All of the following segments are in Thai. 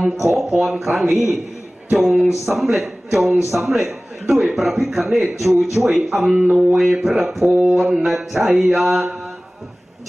ำขอพรครั้งนี้ จงสำเร็จจงสำเร็จด้วยพระพิคเนตชูช่วยอำนวยพระพรนชัยยะ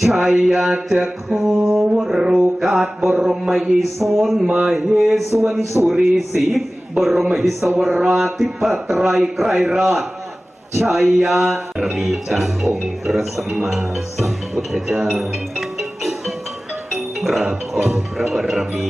ชัยยะจะขอวโรกาสบรมยิสนมาเฮสวนสุรีสีบรมหิสวราธิปไตรไกรราชชัยยะบารมีจากองค์พระสัมมาสัมพุทธเจ้า กราบขอพระบารมี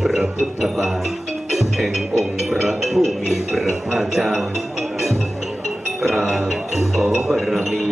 พระพุทธบาท แห่งองค์พระผู้มีพระภาคเจ้า กราบขอบารมี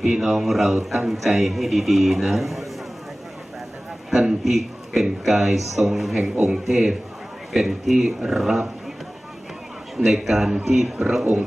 พี่น้องเราตั้งใจให้ดีๆนะ ท่านที่เป็นกายทรงแห่งองค์เทพ เป็นที่รับในการที่พระองค์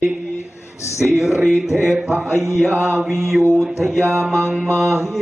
สิริเทพายาวิโยทยามังมาเฮ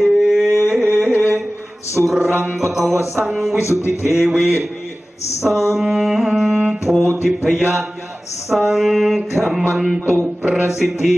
สุรังปตวสังวิสุทธิเทเวสัมโพธิพยาสังฆมันตุประสิทธิ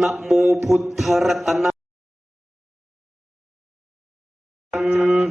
นโมปุริมัสมิงสุเขนะโมอาคเนยยัสมิงสุปะพยัญชนะสัมปันนังปริพุนชันตุโอมนะโมพุทธรัตนะ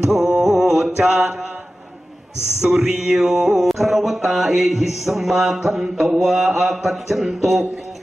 โทจะสุริโยครวตาเอหิสมาคันตวาอากัจจันโต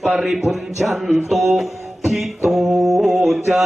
ปริพุนชันโตทิโตจะ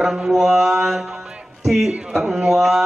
รังวาทิตังวา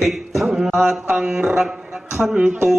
ติทังอาตังรักขันตุ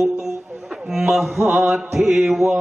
มหาเทวา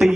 ตี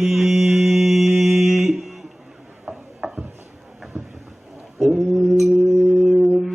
โอม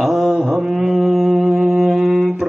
อะหัมป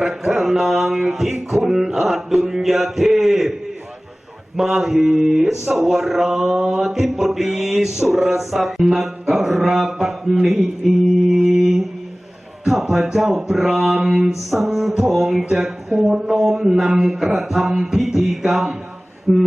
รคนางที่คุณอาดุลยเทพมเหสวราธิปดีสุรสัพนกราปัตนีข้าพเจ้าปรามสังทองจะโคนน้มนำกระทำพิธีกรรม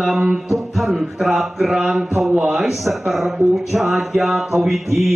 นำทุกท่านกราบกรานถวายสักการบูชายาทวิธี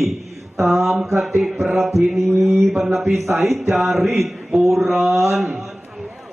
ตามคติประเพณีบรรพิสัยจารีตโบราณ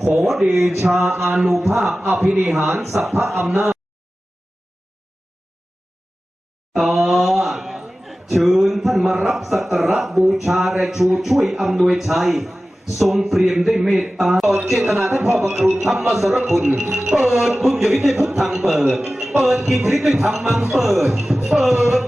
ขอเดชาอนุภาพอภินิหารสัพพะอำนาจต่อเชิญท่านมารับสักการะบูชาและชูช่วยอำนวยชัย ทรงเปลี่ยนด้วยเมตตาโปรดเจตนาท่านพ่อประครูธรรมสรคุณ เปิดบุญยริด้วยพุทธังเปิด เปิดกิจฤทธิ์ด้วยธรรมังเปิด เปิด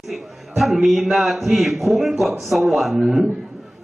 ท่านมีหน้าที่คุ้มกฎสวรรค์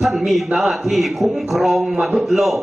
ท่านมีหน้าที่คุ้มครองมนุษย์โลก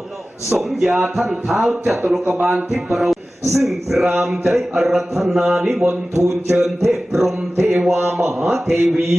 สมญาท่านเท้าจตุรกบาลทิพเราซึ่งพรามจะได้อารัธนานิมนต์ทูลเชิญเทพพรมเทวามหาเทวี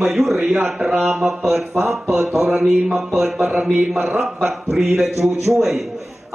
มายุรยาตรามาเปิดฟ้าเปิดธรณีมาเปิดบารมีมารับบัตรพรีและชูช่วย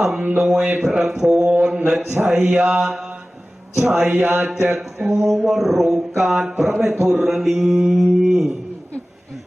อำนวยพระพรนชัยยา ชายาจะขอวโรกาสพระแม่ธรณี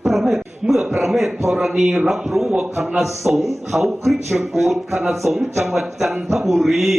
พระแม่เมื่อพระแม่ธรณีรับรู้ว่าคณะสงฆ์เขาคริชกูดคณะสงฆ์จังหวัดจันทบุรี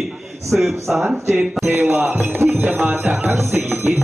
สืบสารเจตเทวาที่จะมาจากทั้งสี่ทิศ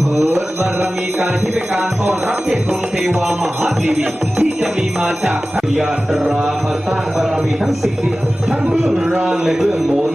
เปิดบารมีการที่เป็นการต้อนรับเทพพรมเทวามหาเทวีที่ จะมีมาจากยาตรามาตั้งบารมีทั้งสิบทิศทั้งเบื้องล่างและเบื้องบน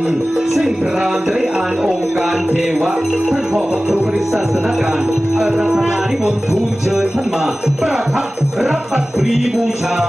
ซึ่งพรามจะได้อ่านองค์การเทวะ ท่านพ่อพระครูบริศาสนการอารัธนานิมนต์ทูลเชิญท่านมา ประทับรับบัตรฟรีบูชา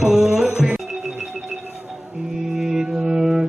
เปิดเป็นอิน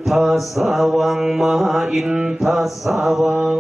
ทาสวังมหาอินทาสวัง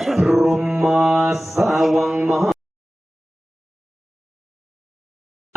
พรหมาสวังมหา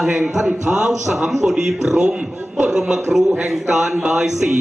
แห่งท่านเท้าสามบดีพรมบรมครูแห่งการบายสี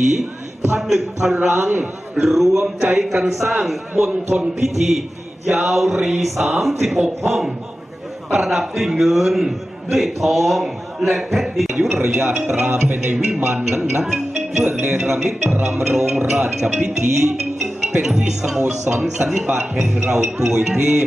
ผนึกพลัง รวมใจกันสร้างมณฑลพิธี ยาวรีสามสิบหกห้อง ประดับด้วยเงิน ด้วยทอง และเพชรดิยุรยาตราไปในวิมานนั้นนะเพื่อเนรมิตรำโรงราชพิธี เป็นที่สโมสรสันนิบาตแห่งเราตวยเทพ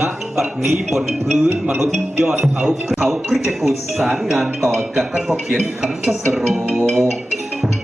ณบัดนี้บนพื้นมนุษย์ยอดเขาเขาคริสตกุศสารงานต่อจากท่านพ่อเขียนขันทสโร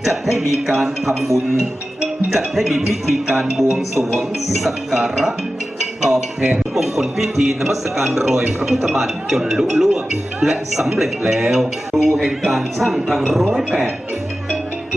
จัดให้มีการทำบุญ จัดให้มีพิธีการบวงสรวงสักการะตอบแทนมงคลพิธีนมัสการโรยพระพุทธบาทจนลุล่วงและสำเร็จแล้วครูแห่งการช่างทั้งร้อยแปด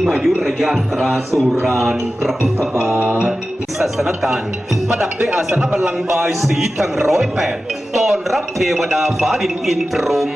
มายุรยาตราสุรานพระพุทธบาทศาสนการประดับด้วยอาสนะบัลลังก์บายสีทั้งร้อยแปดต้อนรับเทวดาฟ้าดินอินทรม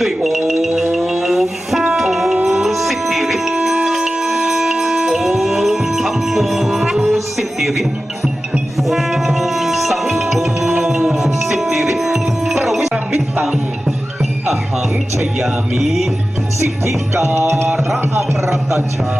ด้วยโอมพุทโธสิทธิฤทธิ์โอมธัมโมสิทธิฤทธิ์โอมสังโฆสิทธิฤทธิ์ประวิสรมิตตัง อหังชยามิสิทธิการะปรกชา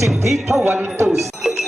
สิทธิพวันตุส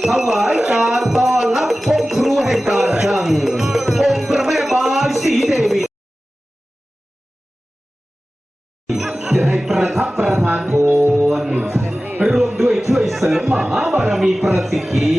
ถวายการต้อนรับองค์ครูให้การช่างองค์พระแม่บายสีเดวีจะให้ประทับประทานโอนร่วมด้วยช่วยเสริมมหาบารมีประสิทธิ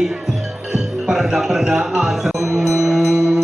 ประดับประดาอาสม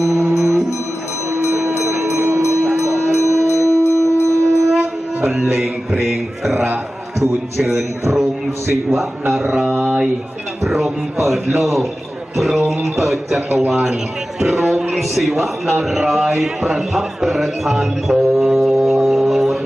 รเลงเพลงกระทูลเชิญพรหมศิวนารายพรหมเปิดโลก พรหมเปิดจักรวาล พรหมศิวนารายประทับประทานโพน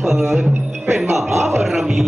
เปิดเป็นมหาบารมี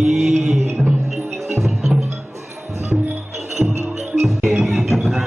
เทวีทั้งห้า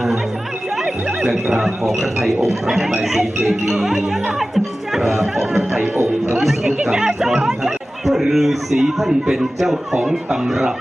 และกราบขอพระไทยองค์พระบายสีเทวี ราขอพระไทยองค์พระวิษณุกรรมพร้อมทั้งพระฤาษีท่านเป็นเจ้าของตำรับ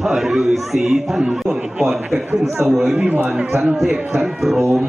พระฤาษีท่านต้นก่อนจะขึ้นเสวยวิมานชั้นเทพชั้นพรหม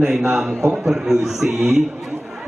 ในนามของพระฤาษี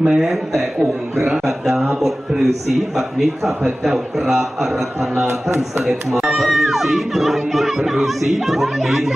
แม้แต่องค์พระดาบทฤาษีบัดนี้ข้าพเจ้ากราบอารัธนาท่านเสด็จมาพระฤาษีพรหมบุตรพระฤาษีพรหมิน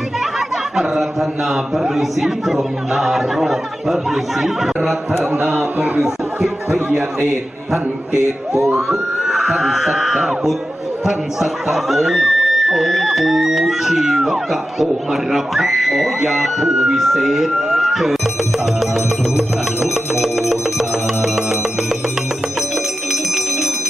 รัตนาปรุสีพรมนารอดปรุสีรัตนาปรุสทิพยเดชท่านเกตโกบุตรท่านสัตตบุตรท่านสัตตบุตรองค์ปูชีวกะโกมรพัฒน์ขอยาผู้วิเศษเชิญสาธุ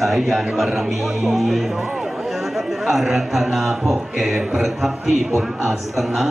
สายยานบารมี อารัธนาพ่อแก่ประทับที่บนอาสนะ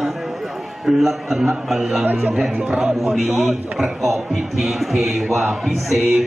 รัตนบัลลังก์แห่งพระมุนีประกอบพิธีเทวาพิเศษ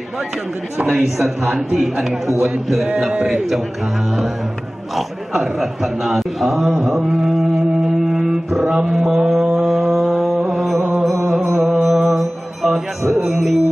ในสถานที่อันควรเถิดนับเรเจ้าค่ะอารัธนาอาหัมพระมาอัสมี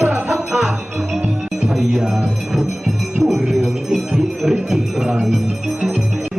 ประทับอาจพยาพุทธผู้เรืองอิทธิฤทธิไกร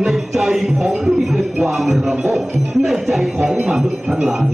ในใจของผู้ที่เกิดความระโมบในใจของมนุษย์ทั้งหลาย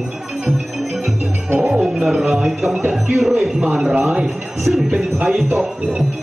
อองค์นารายกำจัดกิเลสมารร้าย ซึ่งเป็นภัยต่อ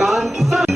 การสร้าง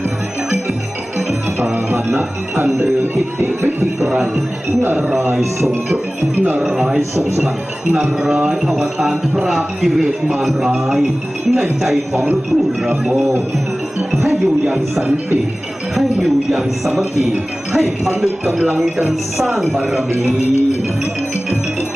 ณะอันเรืองอิทธิฤทธิกรันารายทรงพระนารายทรงสมัครนารายอวตารปราบกิเลสมารร้าย ในใจของลูกผู้ระโมให้อยู่อย่างสันติ ให้อยู่อย่างสมัคคีให้พนึกกำลังกันสร้างบารมี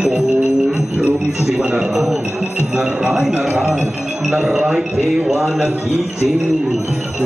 โอ้ รุมศิวนารายนารายณ์นารายณ์นารายเทวานาคีจิง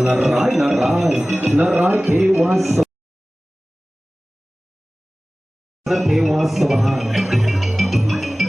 นารายณ์นารายณ์นารายเทวาสนเทวาสวา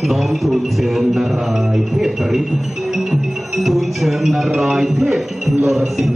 น้อมทูลเชิญนารายเทพฤทธิ์ทูลเชิญนารายเทพนรสิง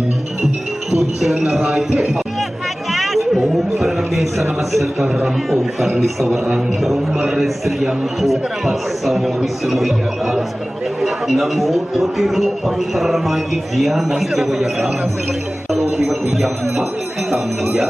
ทูลเชิญนารายเทพ โอมปรเมสนมัสการัมโอมการนิสวรังพรหมเรสยมภูปัสสววิสนุยตานะโมตุติรูปังตรมายิญาณังเจวยรังโลกิวติยัมมะตัมยะ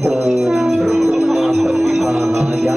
โอมพระบรมปฏิภาณายะ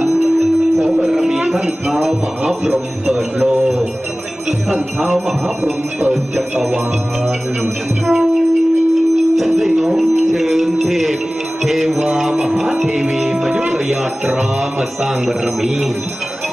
ขอบารมีท่านเท้ามหาพรหมเปิดโลก ท่านเท้ามหาพรหมเปิดจักรวาล ฉันได้น้อมเชิญเทพ เทวามหาเทวีมายุรยาตรามาสร้างบารมี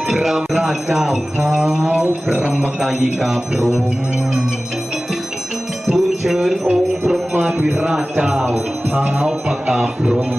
พระราชเจ้าเท้าพระมกายิกาพรหมทูลเชิญองค์พระมาธิราชเจ้าเท้าปกาพรหม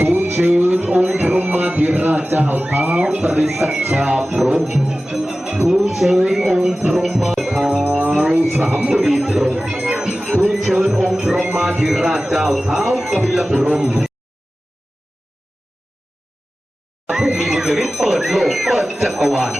ทูลเชิญองค์พระมาธิราชเจ้าเท้าปริสัชชาพรหมทูลเชิญองค์พระมาเท้าสามบดีพรหม ธิราชเจ้าเท้ากบิลพรหมผู้มีบุญฤทธิ์เปิดโลกเปิดจักรวาล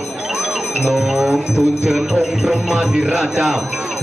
น้อมทูลเชิญองค์พระมาธิราชเจ้า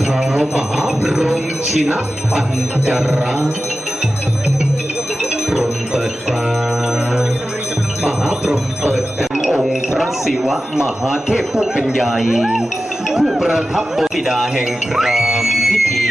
เท้ามหาพรหมชินะปัญจราพรหมเปิดฟ้ามหาพรหมเปิดแผ่องค์พระศิวะมหาเทพผู้เป็นใหญ่ ผู้ประทับบนบิดาแห่งพรามพิธี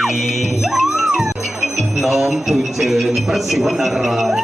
น้อมทูลเชิญพระศิวนาราย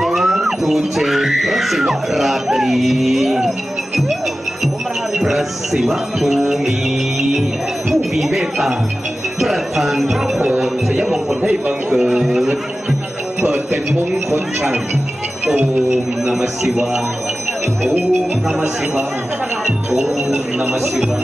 น้อมทูลเชิญพระศิวราตรีพระศิวภูมิผู้มีเมตตา ประทานพระโพธิ์ชยมงคลให้บังเกิด เปิดเป็นมงคลชัยโอมนมัสสิวาโอมนมัสสิวาโอมนมัสสิวา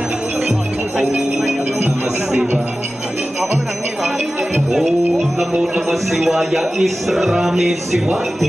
โอมนมัสสิวาโอมนะ โมนมสิวายะอิสราเมสิวะเท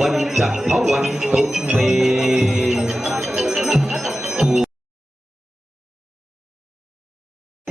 วันจักพวันตุเม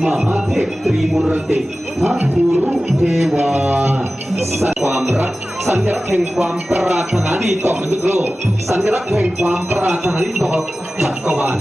มหาเทพตรีมุรติทัพภูรุเทวาสัความรัก สัญลักษณ์แห่งความปรารถนาดีต่อมนุษย์โลก สัญลักษณ์แห่งความปรารถนาดีต่อจักรวาล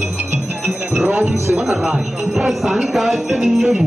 พร้อมศิวนารายประสานกายเป็นหนึ่ง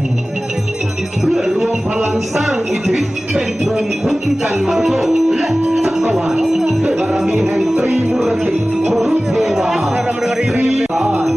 เพื่อรวมพลังสร้างอิทธิฤทธิ์เป็นภูมิคุ้มกันมนุษย์โลกและจักรวาลด้วยบารมีแห่งตรีมุรติโครุเทวาตรีบาน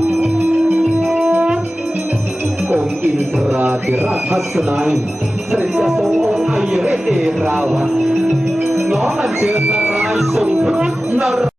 องค์อินทราธิราชทัศนัยเสด็จจะทรงองค์ไอเรเอราวัณน้อมอัญเชิญนารายณ์ทรงพระนาร